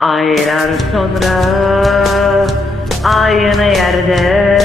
Aylar sonra aynı yerde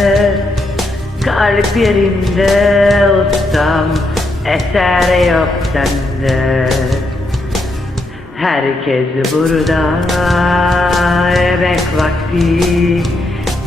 Kalp yerinde ustam eser yok sende. Herkes burada yemek vakti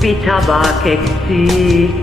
Bir tabak eksik.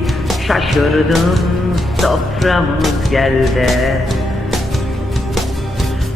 Şaşırdım soframız geldi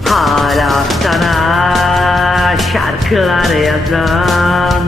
Hala sana şarkılar yazan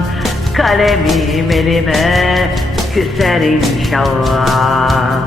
Kalemim elime küser inşallah.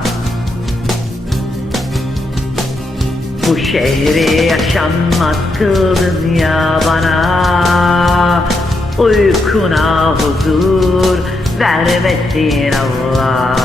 Bu şehri yaşanmaz kıldın ya bana. Uykuna huzur vermesin Allah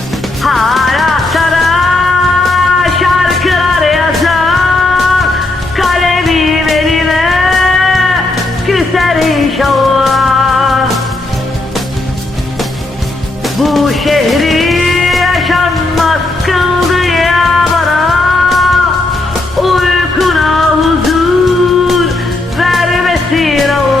vermesin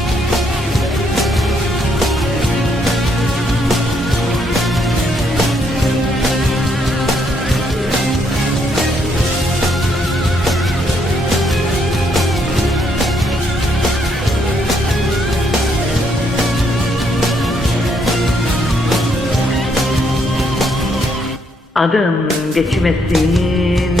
Adım geçmesin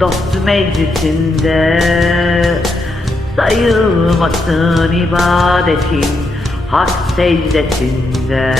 dost meclisinde Sayılmasın ibadetin hak secdesinde.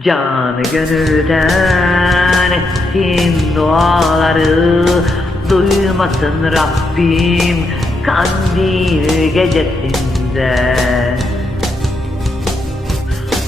Canı gönülden etsin duaları Duymasın Rabbim kandil gecesinde.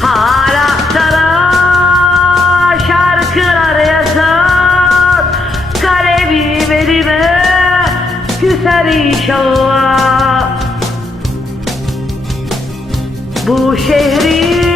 Hala küser inşallah. Bu şehri